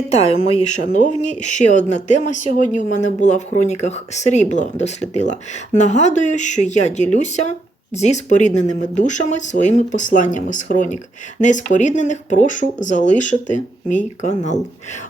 Вітаю, мої шановні! Ще одна тема сьогодні в мене була в хроніках срібло дослідила. Нагадую, що я ділюся зі спорідненими душами своїми посланнями з хронік. Неспоріднених прошу залишити мій канал.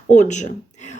Отже,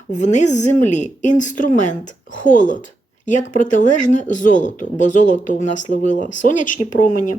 вниз землі інструмент, холод. Як протилежне золоту, бо золото у нас ловило сонячні промені.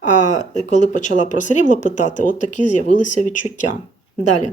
А коли почала про срібло питати, от такі з'явилися відчуття. Далі.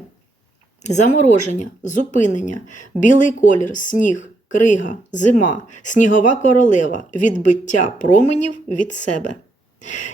Замороження, зупинення, білий колір, сніг, крига, зима, снігова королева, відбиття променів від себе.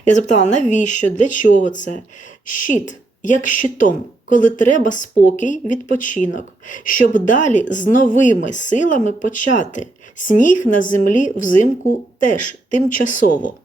Я запитала, навіщо, для чого це? Щит, як щитом, коли треба спокій, відпочинок, щоб далі з новими силами почати. Сніг на землі взимку теж тимчасово.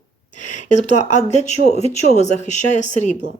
Я запитала, а для чого, від чого захищає срібло?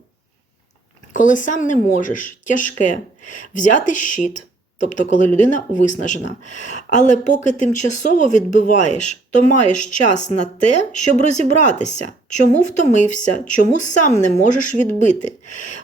Коли сам не можеш, тяжке, взяти щит, тобто коли людина виснажена, але поки тимчасово відбиваєш, то маєш час на те, щоб розібратися, чому втомився, чому сам не можеш відбити.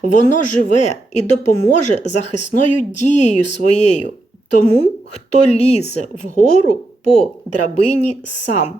Воно живе і допоможе захисною дією своєю, тому, хто лізе вгору по драбині сам.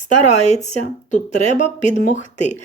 Старається, тут треба підмогти.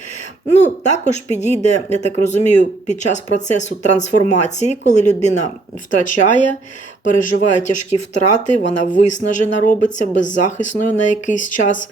Ну, Також підійде, я так розумію, під час процесу трансформації, коли людина втрачає, переживає тяжкі втрати, вона виснажена робиться, беззахисною на якийсь час,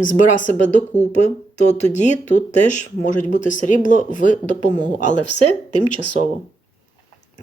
збира себе докупи, то тоді тут теж може бути срібло в допомогу, але все тимчасово.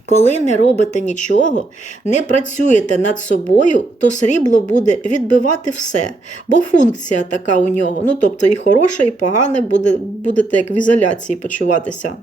Коли не робите нічого, не працюєте над собою, то срібло буде відбивати все, бо функція така у нього. Ну, тобто і хороше, і погане, буде, будете як в ізоляції почуватися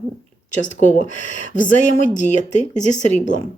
частково, взаємодіяти зі сріблом.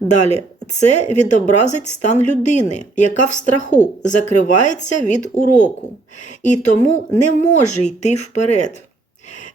Далі, це відобразить стан людини, яка в страху закривається від уроку і тому не може йти вперед.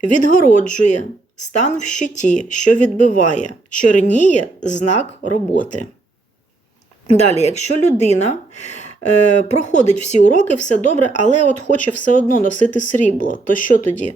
Відгороджує стан в щиті, що відбиває, чорніє знак роботи. Далі, якщо людина е, проходить всі уроки, все добре, але от хоче все одно носити срібло, то що тоді?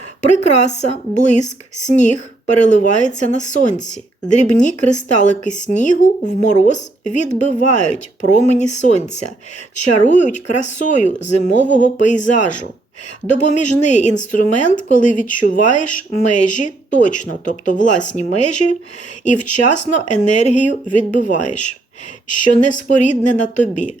Прикраса, блиск, сніг переливається на сонці. Дрібні кристалики снігу в мороз відбивають промені сонця, чарують красою зимового пейзажу. Допоміжний інструмент, коли відчуваєш межі точно, тобто власні межі, і вчасно енергію відбиваєш, що не спорідне на тобі,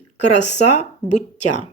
краса буття.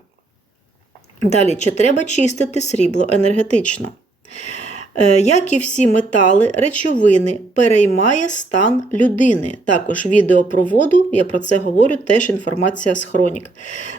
Далі, чи треба чистити срібло енергетично? Е, як і всі метали, речовини переймає стан людини. Також відео про воду, я про це говорю, теж інформація з хронік.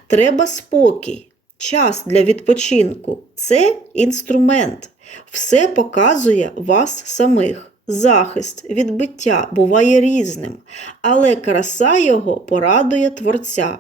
Треба спокій. Час для відпочинку це інструмент. Все показує вас самих. Захист, відбиття буває різним, але краса його порадує Творця.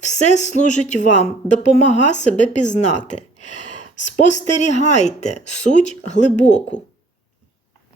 Все служить вам, допомага себе пізнати. Спостерігайте суть глибоку.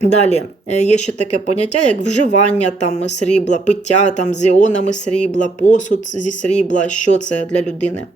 Далі е, є ще таке поняття, як вживання там срібла, пиття там з іонами срібла, посуд зі срібла, що це для людини.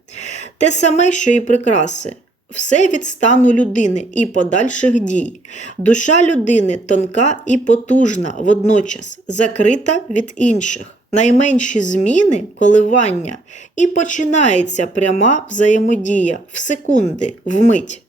Те саме, що і прикраси. Все від стану людини і подальших дій. Душа людини тонка і потужна, водночас, закрита від інших. Найменші зміни, коливання, і починається пряма взаємодія в секунди, вмить.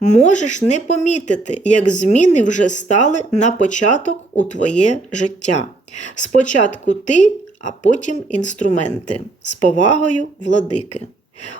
Можеш не помітити, як зміни вже стали на початок у твоє життя. Спочатку ти, а потім інструменти. З повагою владики.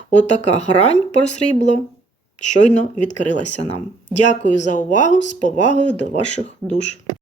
Отака грань про срібло щойно відкрилася нам. Дякую за увагу з повагою до ваших душ.